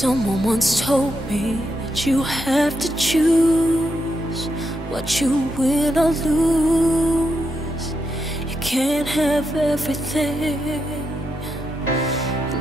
Someone once told me that you have to choose what you win or lose. You can't have everything.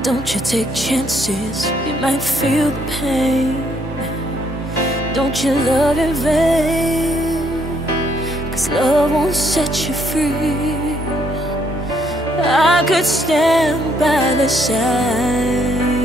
Don't you take chances, you might feel the pain. Don't you love in vain, cause love won't set you free. I could stand by the side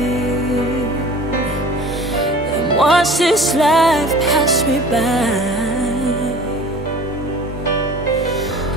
watch this life pass me by.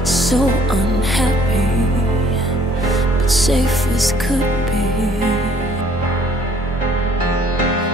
So unhappy, but safe as could be.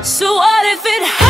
So what if it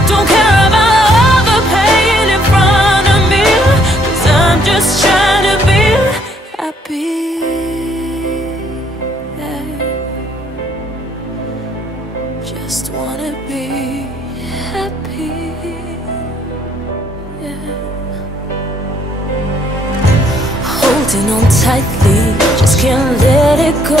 Tightly, just can't let it go.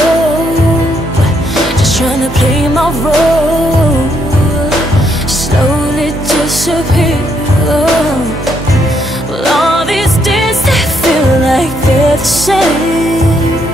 Just trying to play my role, slowly disappear. Well, all these days they feel like they're the same,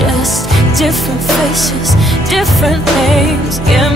just different faces, different names. Get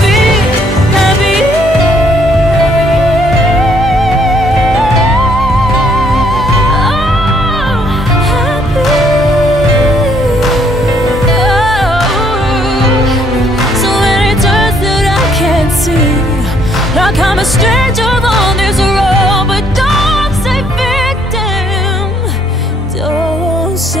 Say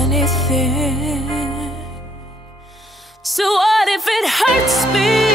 anything So what if it hurts me?